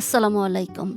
আসসালামু আলাইকুম।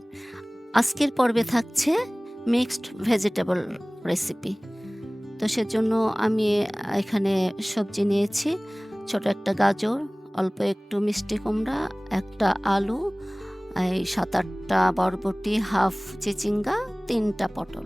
আজকের পর্বে থাকছে মিক্সড ভেজিটেবল রেসিপি তো সেজন্য আমি এখানে সবজি নিয়েছি, ছোট একটা গাজর, অল্প একটু মিষ্টি কুমড়া, একটা আলু, এই সাত আটটা বরবটি, হাফ চিচিঙ্গা, তিনটা পটল।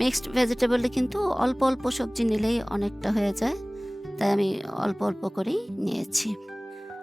মিক্সড ভেজিটেবলে কিন্তু অল্প অল্প সবজি নিলেই অনেকটা হয়ে যায়, তাই আমি অল্প অল্প করেই নিয়েছি।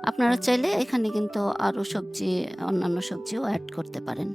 আপনারা চাইলে এখানে কিন্তু আরও সবজি অন্যান্য সবজিও অ্যাড করতে পারেন।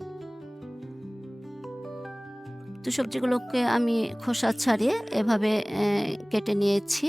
তো সবজিগুলোকে আমি খোসা ছাড়িয়ে এভাবে কেটে নিয়েছি।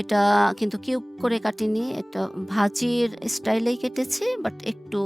এটা কিন্তু কিউব করে কাটিনি এটা ভাজির স্টাইলেই কেটেছি বাট একটু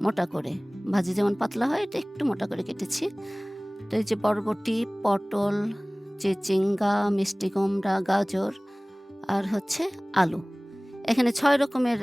মোটা করে। ভাজি যেমন পাতলা হয় এটা একটু মোটা করে কেটেছি। তো এই যে বরবটি পটল যে চিচিঙ্গা মিষ্টি কুমড়া গাজর আর হচ্ছে আলু। এখানে ছয় রকমের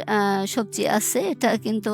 সবজি আছে। এটা কিন্তু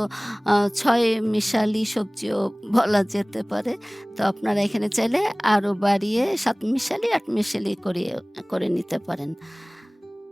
ছয় মিশালি সবজিও বলা যেতে পারে। তো আপনারা এখানে চাইলে আরও বাড়িয়ে সাত মিশালি, আট মিশালি করিয়ে করে নিতে পারেন।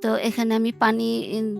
তো এখানে আমি পানি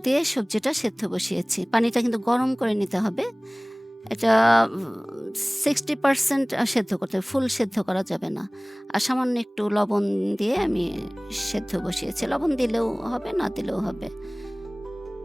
দিয়ে সবজিটা সেদ্ধ বসিয়েছি। পানিটা কিন্তু গরম করে নিতে হবে। এটা, সিক্সটি পারসেন্ট সেদ্ধ করতে ফুল সেদ্ধ করা যাবে না। আর সামান্য একটু লবণ দিয়ে আমি সেদ্ধ বসিয়েছি। লবণ দিলেও হবে, না দিলেও হবে।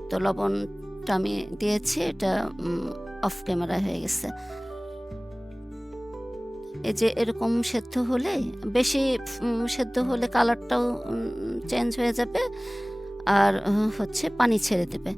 তো লবণটা আমি দিয়েছি, এটা অফ ক্যামেরা হয়ে গেছে। এই যে এরকম সেদ্ধ হলে, বেশি সেদ্ধ হলে কালারটাও চেঞ্জ হয়ে যাবে আর হচ্ছে পানি ছেড়ে দেবে।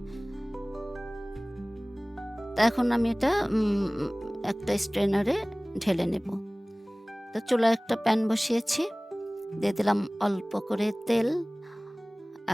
তা এখন আমি এটা একটা স্ট্রেনারে ঢেলে নেব। তো চুলায় একটা প্যান বসিয়েছি, দিয়ে দিলাম অল্প করে তেল।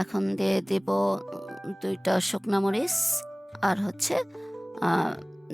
এখন দিয়ে দেব দুইটা শুকনা মরিচ আর হচ্ছে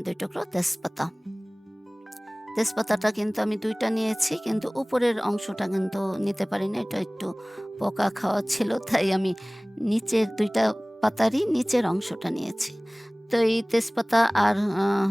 দুই টুকরো তেজপাতা। তেজপাতাটা কিন্তু আমি দুইটা নিয়েছি, কিন্তু উপরের অংশটা কিন্তু নিতে পারিনি, এটা একটু পোকা খাওয়া ছিল, তাই আমি নিচের দুইটা পাতারই নিচের অংশটা নিয়েছি। তো এই তেজপাতা আর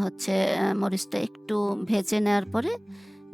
হচ্ছে মরিচটা একটু ভেজে নেওয়ার পরে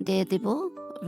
দিয়ে দিব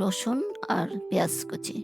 রসুন আর পেঁয়াজ কুচি।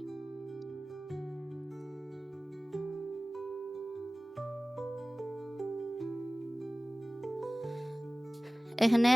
এখানে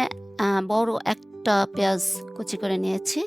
বড় একটা পেঁয়াজ কুচি করে নিয়েছি।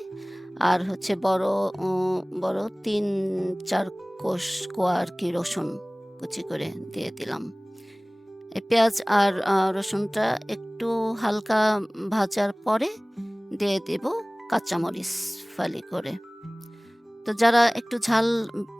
আর হচ্ছে বড় বড় তিন, চার কোষ কোয়া আর কি রসুন কুচি করে দিয়ে দিলাম। এই পেঁয়াজ আর রসুনটা একটু হালকা ভাজার পরে দিয়ে দেব কাঁচামরিচ ফালি করে। তো যারা একটু ঝাল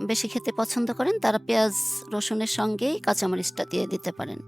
বেশি খেতে পছন্দ করেন, তারা পেঁয়াজ, রসুনের সঙ্গেই কাঁচামরিচটা দিয়ে দিতে পারেন।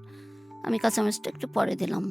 আমি কাঁচামরিচটা একটু পরে দিলাম।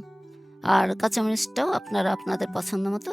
আর কাঁচামরিচটাও আপনারা আপনাদের পছন্দ মতো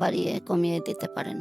বাড়িয়ে কমিয়ে দিতে পারেন।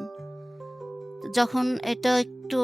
যখন এটা একটু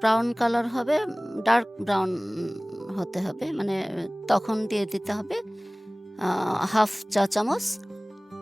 ব্রাউন কালার হবে ডার্ক ব্রাউন হতে হবে মানে তখন দিয়ে দিতে হবে হাফ চা চামচ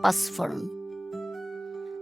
পাঁচফোড়ন।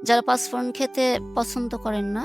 যারা পাঁচফোড়ন খেতে পছন্দ করেন না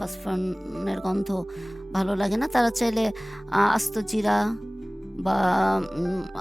পাঁচফোড়নের গন্ধ ভালো লাগে না, তারা চাইলে আস্ত জিরা বা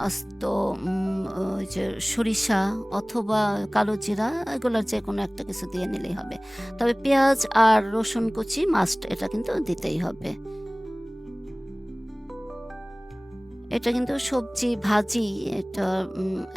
আস্ত যে সরিষা অথবা কালো জিরা, এগুলোর যে কোনো একটা কিছু দিয়ে নিলেই হবে। তবে পেঁয়াজ আর রসুন কুচি মাস্ট এটা কিন্তু দিতেই হবে। এটা কিন্তু সবজি ভাজি, এটা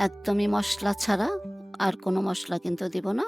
একদমই মশলা ছাড়া আর কোনো মশলা কিন্তু দিব না।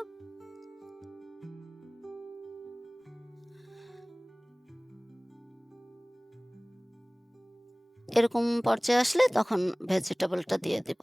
এরকম পর্যায়ে আসলে তখন ভেজিটেবলটা দিয়ে দিব।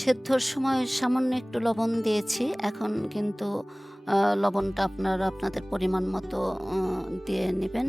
সেদ্ধর সময় সামান্য একটু লবণ দিয়েছি। এখন কিন্তু লবণটা আপনারা আপনাদের পরিমাণ মতো দিয়ে নেবেন।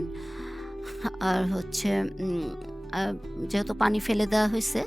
আর হচ্ছে যেহেতু পানি ফেলে দেওয়া হয়েছে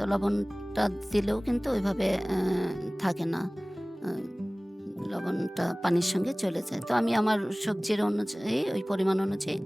তো লবণটা দিলেও কিন্তু ওইভাবে থাকে না। লবণটা পানির সঙ্গে চলে যায়। তো আমি আমার সবজির অনুযায়ী, ওই পরিমাণ অনুযায়ী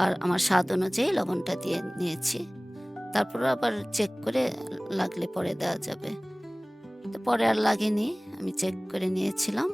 আর আমার স্বাদ অনুযায়ী লবণটা দিয়ে নিয়েছি। তারপর আবার চেক করে লাগলে পরে দেওয়া যাবে। তো পরে আর লাগেনি, আমি চেক করে নিয়েছিলাম।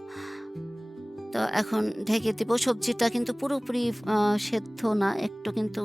তো এখন ঢেকে দিব। সবজিটা কিন্তু পুরোপুরি সেদ্ধ না, একটু কিন্তু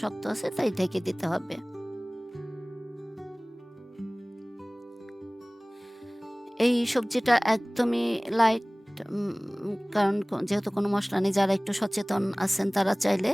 শক্ত আছে, তাই ঢেকে দিতে হবে। এই সবজিটা একদমই লাইট কারণ যেহেতু কোনো মশলা নেই, যারা একটু সচেতন আছেন তারা চাইলে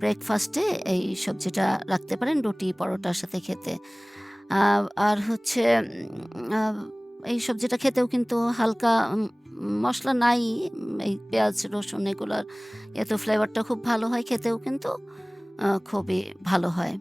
ব্রেকফাস্টে এই সবজিটা রাখতে পারেন রুটি, পরোটার সাথে খেতে। আর হচ্ছে এই সবজিটা খেতেও কিন্তু হালকা মশলা নাই, এই পেঁয়াজ, রসুন এগুলার এতে ফ্লেভারটা খুব ভালো হয়, খেতেও কিন্তু খুবই ভালো হয়।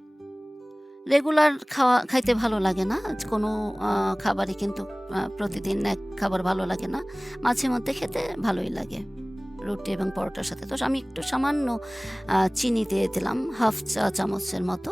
রেগুলার খাওয়া খাইতে ভালো লাগে না। কোনো খাবারই কিন্তু প্রতিদিন এক খাবার ভালো লাগে না। মাঝে মধ্যে খেতে ভালোই লাগে। রুটি এবং পরোটার সাথে। তো আমি একটু সামান্য চিনি দিয়ে দিলাম, হাফ চা চামচের মতো।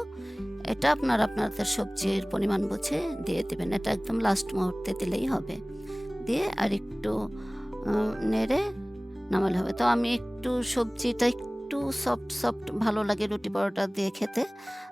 এটা আপনার আপনাদের সবজির পরিমাণ বুঝে দিয়ে দেবেন এটা একদম লাস্ট মুহূর্তে দিলেই হবে। দিয়ে আর একটু নেড়ে নামালে হবে। তো আমি একটু সবজিটা একটু সফট, সফট ভালো লাগে রুটি, পরোটা দিয়ে খেতে।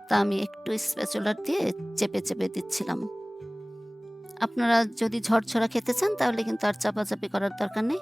তা আমি একটু স্প্যাচুলা দিয়ে চেপে, চেপে দিচ্ছিলাম। আপনারা যদি ঝরঝরা খেতে চান তাহলে কিন্তু আর চাপাচাপি করার দরকার নেই।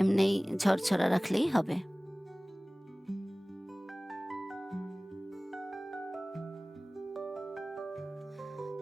এমনিই ঝরঝরা রাখলেই হবে।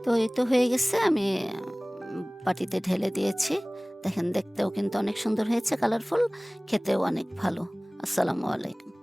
তো এই তো হয়ে গেছে। আমি বাটিতে ঢেলে দিয়েছি। দেখেন দেখতেও কিন্তু অনেক সুন্দর হয়েছে কালারফুল, খেতেও অনেক ভালো। আসসালামু আলাইকুম।